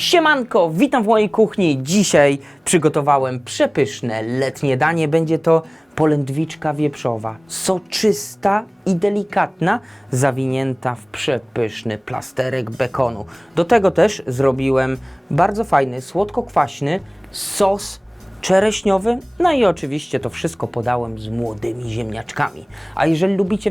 Siemanko, witam w mojej kuchni. Dzisiaj przygotowałem przepyszne letnie danie. Będzie to polędwiczka wieprzowa, soczysta i delikatna, zawinięta w przepyszny plasterek bekonu. Do tego też zrobiłem bardzo fajny, słodko-kwaśny sos czereśniowy, no i oczywiście to wszystko podałem z młodymi ziemniaczkami. A jeżeli lubicie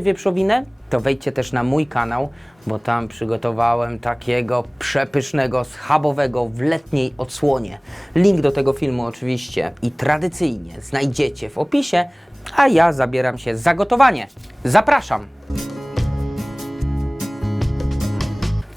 wieprzowinę, to wejdźcie też na mój kanał, bo tam przygotowałem takiego przepysznego schabowego w letniej odsłonie. Link do tego filmu oczywiście i tradycyjnie znajdziecie w opisie, a ja zabieram się za gotowanie. Zapraszam!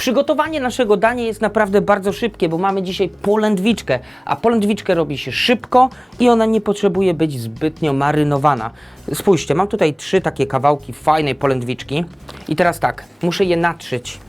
Przygotowanie naszego dania jest naprawdę bardzo szybkie, bo mamy dzisiaj polędwiczkę, a polędwiczkę robi się szybko i ona nie potrzebuje być zbytnio marynowana. Spójrzcie, mam tutaj trzy takie kawałki fajnej polędwiczki i teraz tak, muszę je natrzeć.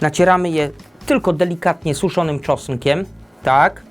Nacieramy je tylko delikatnie suszonym czosnkiem, tak?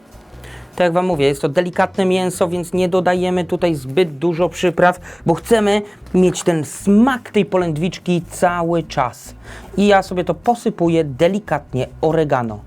Tak jak Wam mówię, jest to delikatne mięso, więc nie dodajemy tutaj zbyt dużo przypraw, bo chcemy mieć ten smak tej polędwiczki cały czas. I ja sobie to posypuję delikatnie oregano.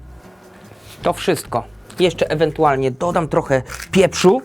To wszystko. Jeszcze ewentualnie dodam trochę pieprzu,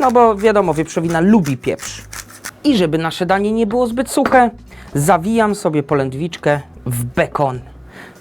no bo wiadomo, wieprzowina lubi pieprz. I żeby nasze danie nie było zbyt suche, zawijam sobie polędwiczkę w bekon.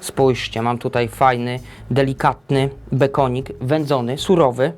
Spójrzcie, mam tutaj fajny, delikatny bekonik, wędzony, surowy.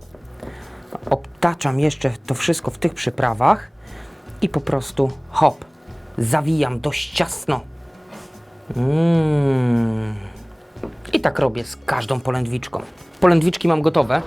Obtaczam jeszcze to wszystko w tych przyprawach i po prostu hop, zawijam dość ciasno. Mmm. I tak robię z każdą polędwiczką. Polędwiczki mam gotowe,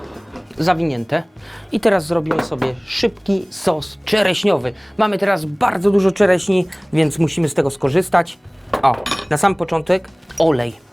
zawinięte. I teraz zrobimy sobie szybki sos czereśniowy. Mamy teraz bardzo dużo czereśni, więc musimy z tego skorzystać. O, na sam początek olej.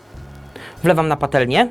Wlewam na patelnię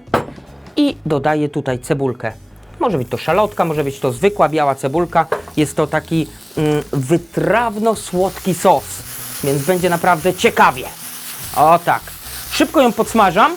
i dodaję tutaj cebulkę. Może być to szalotka, może być to zwykła biała cebulka. Jest to taki mm, wytrawno-słodki sos, więc będzie naprawdę ciekawie. O tak. Szybko ją podsmażam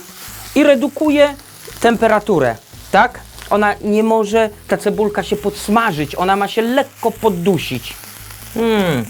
i redukuję temperaturę, tak? Ona nie może, ta cebulka się podsmażyć, ona ma się lekko poddusić. Mm.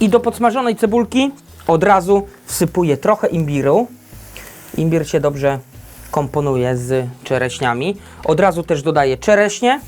I do podsmażonej cebulki od razu wsypuję trochę imbiru. Imbir się dobrze komponuje z czereśniami. Od razu też dodaję czereśnie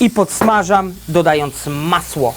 i podsmażam dodając masło.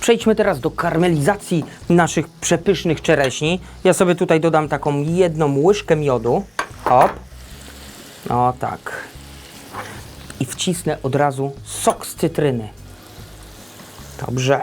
Przejdźmy teraz do karmelizacji naszych przepysznych czereśni. Ja sobie tutaj dodam taką jedną łyżkę miodu. Hop. O tak. I wcisnę od razu sok z cytryny. Dobrze.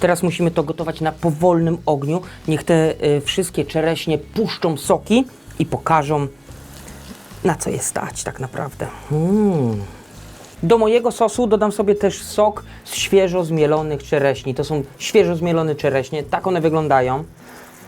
Teraz musimy to gotować na powolnym ogniu. Niech te y, wszystkie czereśnie puszczą soki i pokażą, na co je stać tak naprawdę. Mm. Do mojego sosu dodam sobie też sok z świeżo zmielonych czereśni. To są świeżo zmielone czereśnie, tak one wyglądają.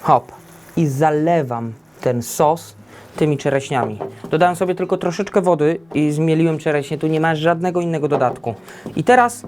Hop. I zalewam ten sos tymi czereśniami. Dodałem sobie tylko troszeczkę wody i zmieliłem czereśnie. Tu nie ma żadnego innego dodatku. I teraz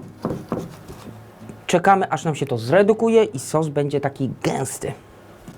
czekamy, aż nam się to zredukuje i sos będzie taki gęsty.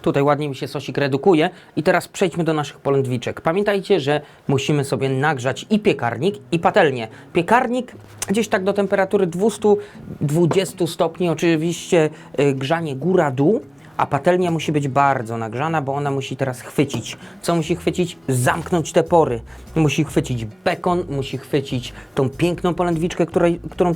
Tutaj ładnie mi się sosik redukuje i teraz przejdźmy do naszych polędwiczek. Pamiętajcie, że musimy sobie nagrzać i piekarnik, i patelnię. Piekarnik gdzieś tak do temperatury 220 stopni, oczywiście y, grzanie góra-dół, a patelnia musi być bardzo nagrzana, bo ona musi teraz chwycić. Co musi chwycić? Zamknąć te pory. Musi chwycić bekon, musi chwycić tą piękną polędwiczkę, której, którą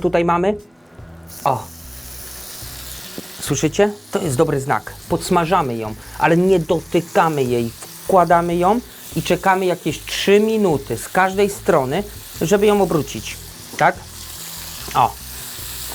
tutaj mamy. O, Słyszycie? To jest dobry znak. Podsmażamy ją, ale nie dotykamy jej. Wkładamy ją i czekamy jakieś 3 minuty z każdej strony, żeby ją obrócić. Tak? O.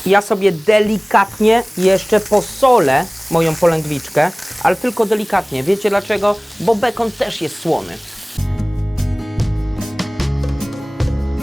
Ja sobie delikatnie jeszcze posolę moją polędwiczkę, ale tylko delikatnie. Wiecie dlaczego? Bo bekon też jest słony.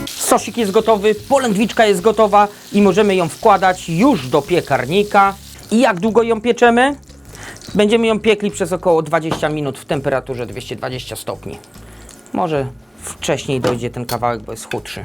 Sosik jest gotowy, polędwiczka jest gotowa i możemy ją wkładać już do piekarnika. I jak długo ją pieczemy? Będziemy ją piekli przez około 20 minut w temperaturze 220 stopni. Może wcześniej dojdzie ten kawałek, bo jest chudszy.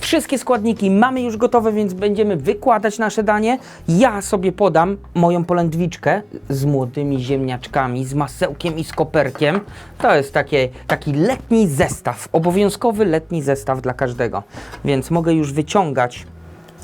Wszystkie składniki mamy już gotowe, więc będziemy wykładać nasze danie. Ja sobie podam moją polędwiczkę z młodymi ziemniaczkami, z masełkiem i z koperkiem. To jest takie, taki letni zestaw, obowiązkowy letni zestaw dla każdego. Więc mogę już wyciągać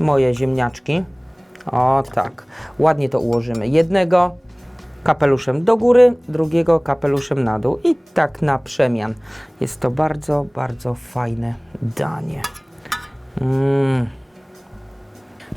moje ziemniaczki. O tak, ładnie to ułożymy. Jednego, kapeluszem do góry, drugiego kapeluszem na dół i tak na przemian. Jest to bardzo, bardzo fajne danie. Mm.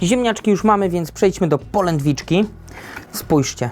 Ziemniaczki już mamy, więc przejdźmy do polędwiczki. Spójrzcie,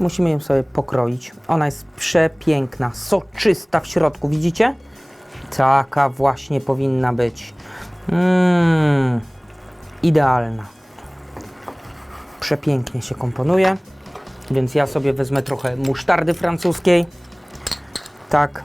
musimy ją sobie pokroić. Ona jest przepiękna, soczysta w środku, widzicie? Taka właśnie powinna być. Mmm, idealna. Przepięknie się komponuje. Więc ja sobie wezmę trochę musztardy francuskiej. Tak.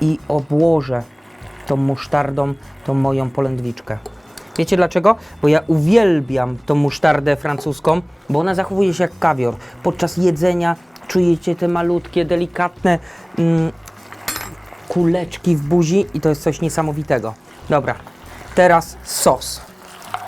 I obłożę tą musztardą tą moją polędwiczkę. Wiecie dlaczego? Bo ja uwielbiam tą musztardę francuską, bo ona zachowuje się jak kawior. Podczas jedzenia czujecie te malutkie, delikatne mm, kuleczki w buzi i to jest coś niesamowitego. Dobra, teraz sos.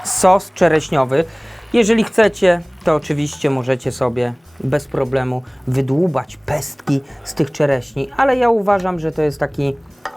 Sos czereśniowy. Jeżeli chcecie, to oczywiście możecie sobie bez problemu wydłubać pestki z tych czereśni, ale ja uważam, że to jest taki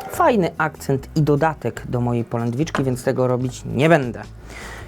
fajny akcent i dodatek do mojej polędwiczki, więc tego robić nie będę.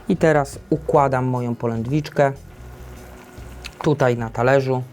I teraz układam moją polędwiczkę tutaj na talerzu.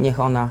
Niech ona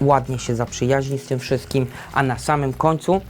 ładnie się zaprzyjaźni z tym wszystkim, a na samym końcu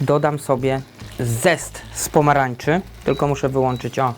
dodam sobie zest z pomarańczy, tylko muszę wyłączyć, o,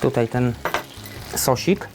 tutaj ten sosik.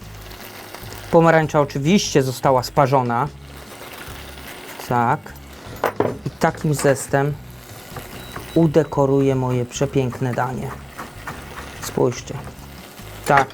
Pomarańcza oczywiście została sparzona. Tak. I takim zestem udekoruję moje przepiękne danie. Spójrzcie. Tak.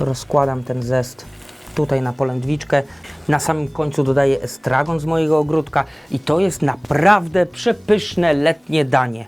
Rozkładam ten zest tutaj na polędwiczkę. Na samym końcu dodaję estragon z mojego ogródka i to jest naprawdę przepyszne letnie danie.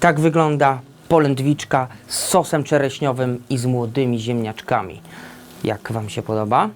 Tak wygląda polędwiczka z sosem czereśniowym i z młodymi ziemniaczkami. Jak Wam się podoba?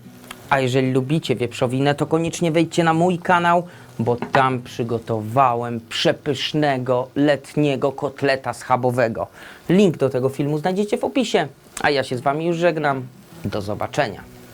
A jeżeli lubicie wieprzowinę, to koniecznie wejdźcie na mój kanał, bo tam przygotowałem przepysznego letniego kotleta schabowego. Link do tego filmu znajdziecie w opisie. A ja się z Wami już żegnam. Do zobaczenia.